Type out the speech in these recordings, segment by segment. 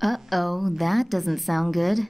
Uh oh, that doesn't sound good.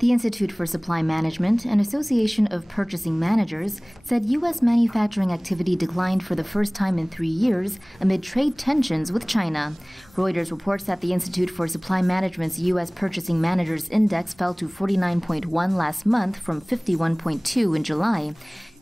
The Institute for Supply Management, an association of purchasing managers, said U.S. manufacturing activity declined for the first time in three years amid trade tensions with China. Reuters reports that the Institute for Supply Management's U.S. Purchasing Managers Index fell to 49.1 last month from 51.2 in July.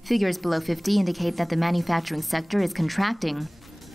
Figures below 50 indicate that the manufacturing sector is contracting.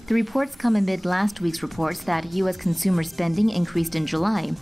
The reports come amid last week's reports that U.S. consumer spending increased in July.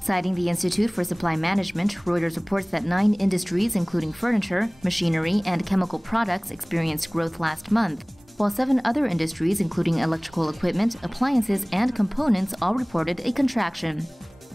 Citing the Institute for Supply Management, Reuters reports that nine industries, including furniture, machinery, and chemical products, experienced growth last month, while seven other industries, including electrical equipment, appliances, and components, all reported a contraction.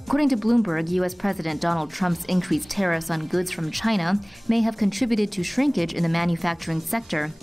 According to Bloomberg, U.S. President Donald Trump's increased tariffs on goods from China may have contributed to shrinkage in the manufacturing sector.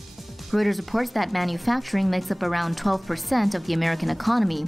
Reuters reports that manufacturing makes up around 12% of the American economy.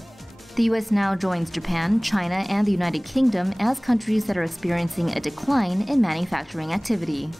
The U.S. now joins Japan, China, and the United Kingdom as countries that are experiencing a decline in manufacturing activity.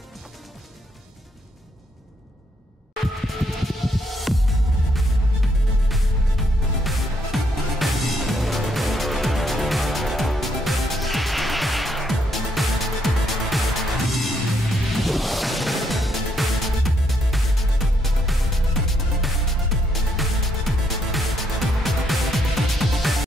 you